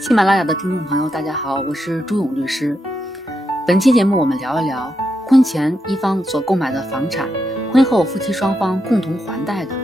喜马拉雅的听众朋友，大家好，我是朱勇律师。本期节目我们聊一聊婚前一方所购买的房产，婚后夫妻双方共同还贷的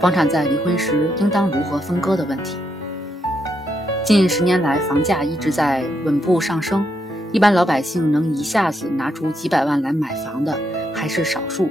房产，在离婚时应当如何分割的问题。近十年来，房价一直在稳步上升，一般老百姓能一下子拿出几百万来买房的还是少数。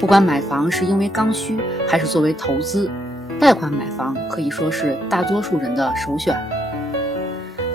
不管买房是因为刚需，还是作为投资。贷款买房可以说是大多数人的首选。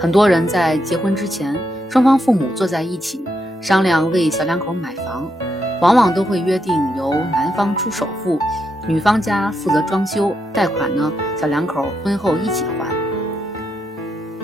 很多人在结婚之前，双方父母坐在一起商量为小两口买房，往往都会约定由男方出首付，女方家负责装修，贷款呢小两口婚后一起还。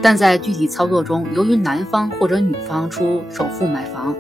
但在具体操作中，由于男方或者女方出首付买房，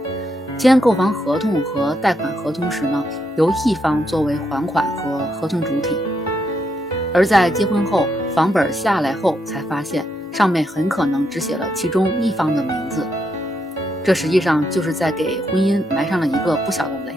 签购房合同和贷款合同时呢，由一方作为还款和合同主体。而在结婚后，房本下来后，才发现上面很可能只写了其中一方的名字，这实际上就是在给婚姻埋上了一个不小的雷。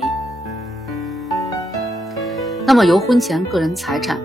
那么，由婚前个人财产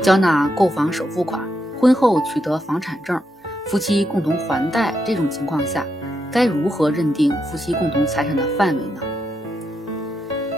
交纳购房首付款，婚后取得房产证，夫妻共同还贷这种情况下，该如何认定夫妻共同财产的范围呢？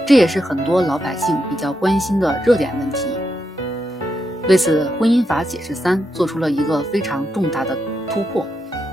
这也是很多老百姓比较关心的热点问题。为此，《婚姻法解释三》做出了一个非常重大的突破，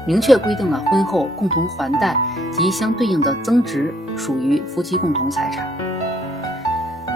明确规定了婚后共同还贷及相对应的增值属于夫妻共同财产。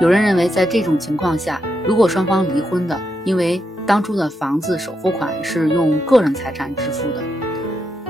有人认为，在这种情况下，如果双方离婚的，因为当初的房子首付款是用个人财产支付的，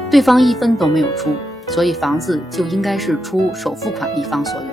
对方一分都没有出，所以房子就应该是出首付款一方所有。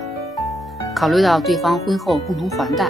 考虑到对方婚后共同还贷。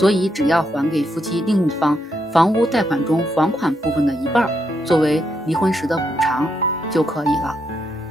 所以，只要还给夫妻另一方房屋贷款中还款部分的一半，作为离婚时的补偿就可以了，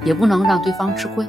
也不能让对方吃亏。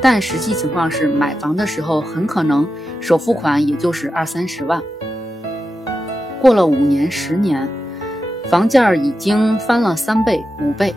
但实际情况是，买房的时候很可能首付款也就是二三十万，过了五年、十年，房价已经翻了三倍、五倍。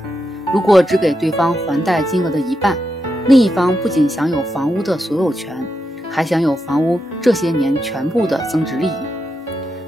如果只给对方还贷金额的一半，另一方不仅享有房屋的所有权。还享有房屋这些年全部的增值利益，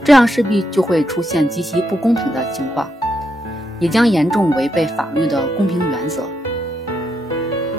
这样势必就会出现极其不公平的情况，也将严重违背法律的公平原则。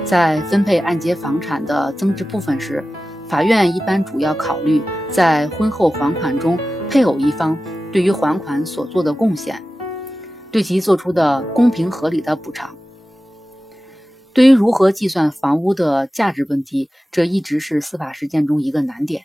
在分配按揭房产的增值部分时，法院一般主要考虑在婚后还款中配偶一方对于还款所做的贡献，对其做出的公平合理的补偿。对于如何计算房屋的价值问题，这一直是司法实践中一个难点，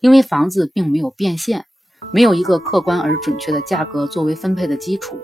因为房子并没有变现，没有一个客观而准确的价格作为分配的基础。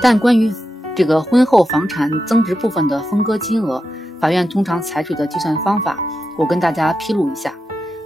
但关于这个婚后房产增值部分的分割金额，法院通常采取的计算方法，我跟大家披露一下，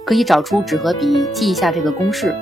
可以找出纸和笔记一下这个公式：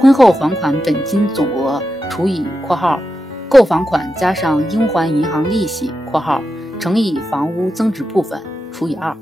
婚后还款本金总额除以（括号）。购房款加上应还银行利息（括号）乘以房屋增值部分除以二。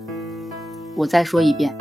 我再说一遍，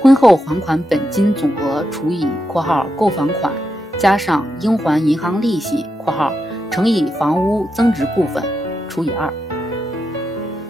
婚后还款本金总额除以（括号）购房款加上应还银行利息（括号）乘以房屋增值部分除以二。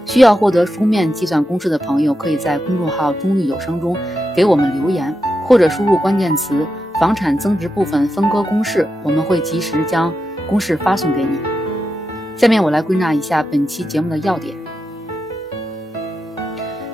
需要获得书面计算公式的朋友，可以在公众号“中律有声”中给我们留言，或者输入关键词“房产增值部分分割公式”，我们会及时将。公式发送给你。下面我来归纳一下本期节目的要点。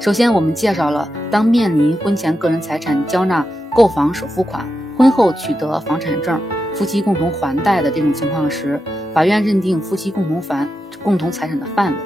首先，我们介绍了当面临婚前个人财产交纳购房首付款，婚后取得房产证，夫妻共同还贷的这种情况时，法院认定夫妻共同还共同财产的范围。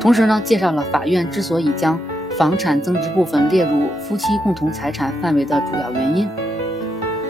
同时呢，介绍了法院之所以将房产增值部分列入夫妻共同财产范围的主要原因。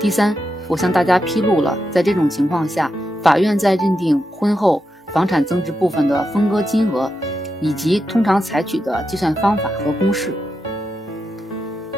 第三。我向大家披露了，在这种情况下，法院在认定婚后房产增值部分的分割金额，以及通常采取的计算方法和公式。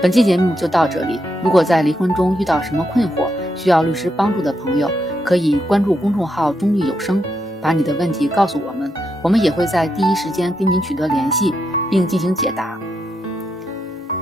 本期节目就到这里。如果在离婚中遇到什么困惑，需要律师帮助的朋友，可以关注公众号“中律有声”，把你的问题告诉我们，我们也会在第一时间跟您取得联系，并进行解答。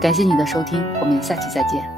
感谢你的收听，我们下期再见。